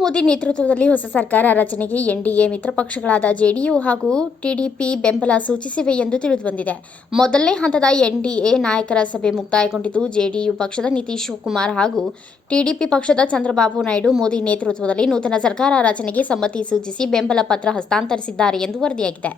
ಮೋದಿ ನೇತೃತ್ವದಲ್ಲಿ ಹೊಸ ಸರ್ಕಾರ ರಚನೆಗೆ ಎನ್ಡಿಎ ಮಿತ್ರ ಪಕ್ಷಗಳಾದ ಜೆಡಿಯು ಹಾಗೂ ಟಿಡಿಪಿ ಬೆಂಬಲ ಸೂಚಿಸಿವೆ ಎಂದು ತಿಳಿದುಬಂದಿದೆ. ಮೊದಲನೇ ಹಂತದ ಎನ್ಡಿಎ ನಾಯಕರ ಸಭೆ ಮುಕ್ತಾಯಗೊಂಡಿದ್ದು ಜೆಡಿಯು ಪಕ್ಷದ ನಿತೀಶ್ ಕುಮಾರ್ ಹಾಗೂ ಟಿಡಿಪಿ ಪಕ್ಷದ ಚಂದ್ರಬಾಬು ನಾಯ್ಡು ಮೋದಿ ನೇತೃತ್ವದಲ್ಲಿ ನೂತನ ಸರ್ಕಾರ ರಚನೆಗೆ ಸಮ್ಮತಿ ಸೂಚಿಸಿ ಬೆಂಬಲ ಪತ್ರ ಹಸ್ತಾಂತರಿಸಿದ್ದಾರೆ ಎಂದು ವರದಿಯಾಗಿದೆ.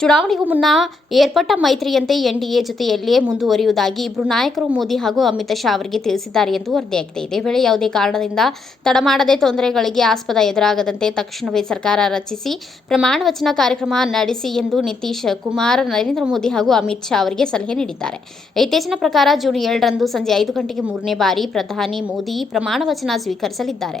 ಚುನಾವಣೆಗೂ ಮುನ್ನ ಏರ್ಪಟ್ಟ ಮೈತ್ರಿಯಂತೆ ಎನ್ಡಿಎ ಜೊತೆಯಲ್ಲಿಯೇ ಮುಂದುವರಿಯುವುದಾಗಿ ಇಬ್ಬರು ನಾಯಕರು ಮೋದಿ ಹಾಗೂ ಅಮಿತ್ ಶಾ ಅವರಿಗೆ ತಿಳಿಸಿದ್ದಾರೆ ಎಂದು ವರದಿಯಾಗಿದೆ. ಇದೇ ವೇಳೆ ಯಾವುದೇ ಕಾರಣದಿಂದ ತಡ ಮಾಡದೆ ತೊಂದರೆಗಳಿಗೆ ಆಸ್ಪದ ಎದುರಾಗದಂತೆ ತಕ್ಷಣವೇ ಸರ್ಕಾರ ರಚಿಸಿ, ಪ್ರಮಾಣ ವಚನ ಕಾರ್ಯಕ್ರಮ ನಡೆಸಿ ಎಂದು ನಿತೀಶ್ ಕುಮಾರ್, ನರೇಂದ್ರ ಮೋದಿ ಹಾಗೂ ಅಮಿತ್ ಶಾ ಅವರಿಗೆ ಸಲಹೆ ನೀಡಿದ್ದಾರೆ. ಇತ್ತೀಚಿನ ಪ್ರಕಾರ ಜೂನ್ ಏಳರಂದು ಸಂಜೆ ಐದು ಗಂಟೆಗೆ ಮೂರನೇ ಬಾರಿ ಪ್ರಧಾನಿ ಮೋದಿ ಪ್ರಮಾಣ ವಚನ ಸ್ವೀಕರಿಸಲಿದ್ದಾರೆ.